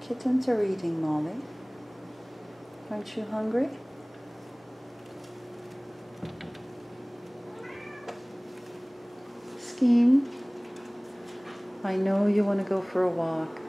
Kittens are eating, Molly. Aren't you hungry? Skeen, I know you want to go for a walk.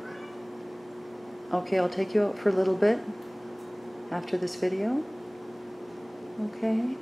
Okay, I'll take you out for a little bit after this video. Okay?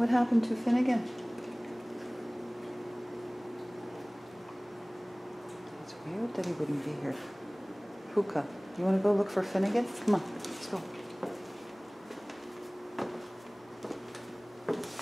What happened to Finnigan? It's weird that he wouldn't be here. Puka, you want to go look for Finnigan? Come on, let's go.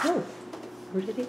Oh, where did he?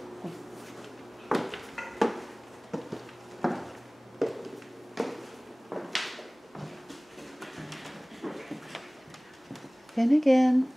Finnigan.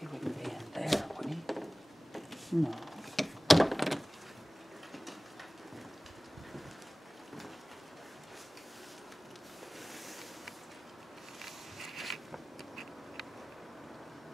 He wouldn't be in there, would he? No.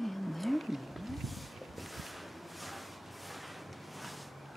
In there, maybe.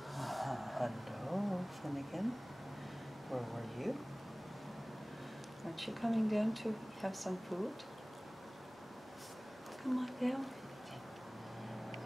Uh, hello, Finnigan. Where were you? Aren't you coming down to have some food? Come on down.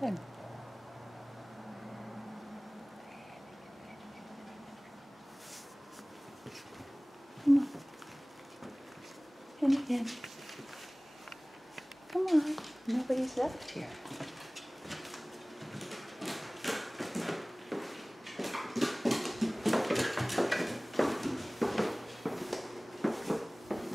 Come. Finnigan. Come on. Nobody's left here.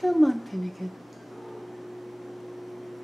Come on, Finnigan.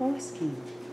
Bosky.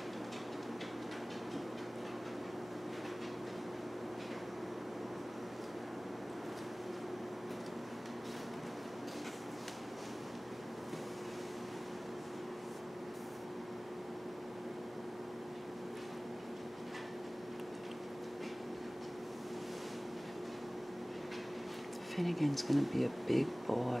Finnigan's gonna be a big boy.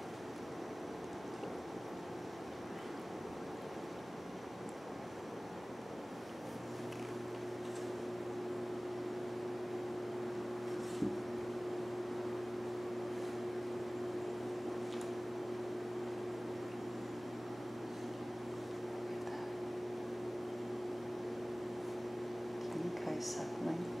Suckling.